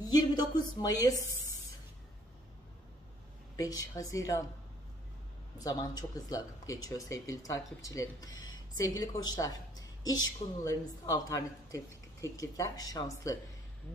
29 Mayıs 5 Haziran zaman çok hızlı akıp geçiyor sevgili takipçilerim. Sevgili koçlar, iş konularınızda alternatif teklifler şanslı.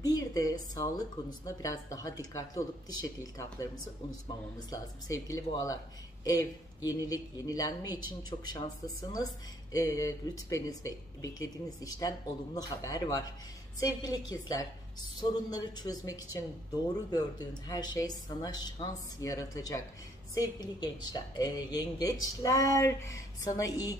Bir de sağlık konusunda biraz daha dikkatli olup diş eti iltihaplarımızı unutmamamız lazım. Sevgili boğalar, ev, yenilik, yenilenme için çok şanslısınız. E, rütbeniz ve beklediğiniz işten olumlu haber var. Sevgili ikizler, sorunları çözmek için doğru gördüğün her şey sana şans yaratacak. Sevgili gençler, e, yengeçler, sana iyi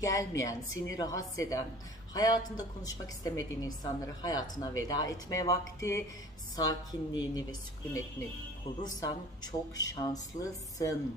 gelmeyen, seni rahatsız eden, hayatında konuşmak istemediğin insanları hayatına veda etme vakti, sakinliğini ve sükunetini korursan çok şanslısın.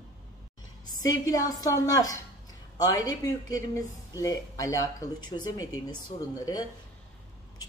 Sevgili aslanlar, aile büyüklerimizle alakalı çözemediğiniz sorunları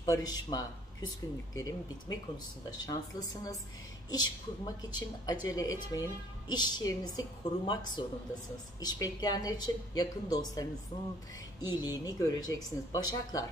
barışma, küskünlüklerin bitme konusunda şanslısınız. İş kurmak için acele etmeyin. İş yerinizi korumak zorundasınız. İş bekleyenler için yakın dostlarınızın iyiliğini göreceksiniz. Başaklar,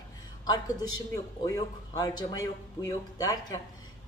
arkadaşım yok, o yok, harcama yok, bu yok derken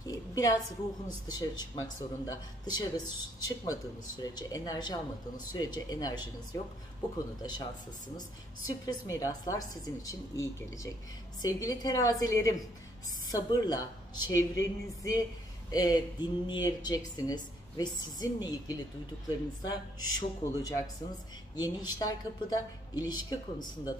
biraz ruhunuz dışarı çıkmak zorunda. Dışarı çıkmadığınız sürece, enerji almadığınız sürece enerjiniz yok. Bu konuda şanslısınız. Sürpriz miraslar sizin için iyi gelecek. Sevgili terazilerim, sabırla çevrenizi e, dinleyeceksiniz ve sizinle ilgili duyduklarınıza şok olacaksınız. Yeni işler kapıda, ilişki konusunda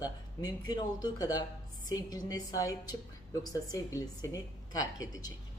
da mümkün olduğu kadar sevgiline sahip çık yoksa sevgili seni terk edecek.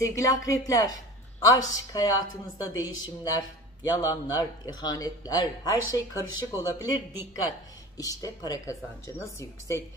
Sevgili akrepler, aşk hayatınızda değişimler, yalanlar, ihanetler, her şey karışık olabilir. Dikkat! İşte para kazancınız yüksek.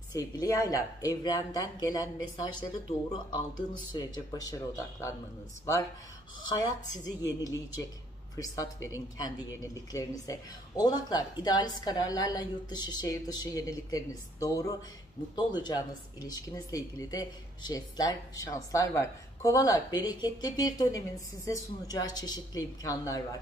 Sevgili yaylar, evrenden gelen mesajları doğru aldığınız sürece başarı odaklanmanız var. Hayat sizi yenileyecek. Fırsat verin kendi yeniliklerinize. Oğlaklar, idealist kararlarla yurt dışı, şehir dışı yenilikleriniz doğru. Mutlu olacağınız ilişkinizle ilgili de jestler, şanslar var. Kovalar, bereketli bir dönemin size sunacağı çeşitli imkanlar var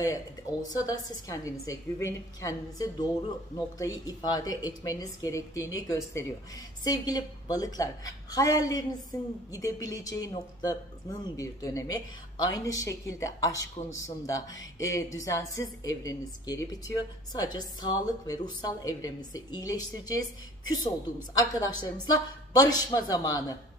e, olsa da siz kendinize güvenip kendinize doğru noktayı ifade etmeniz gerektiğini gösteriyor. Sevgili balıklar, hayallerinizin gidebileceği noktanın bir dönemi. Aynı şekilde aşk konusunda e, düzensiz evreniz geri bitiyor. Sadece sağlık ve ruhsal evremizi iyileştireceğiz. Küs olduğumuz arkadaşlarımızla barışma zamanı.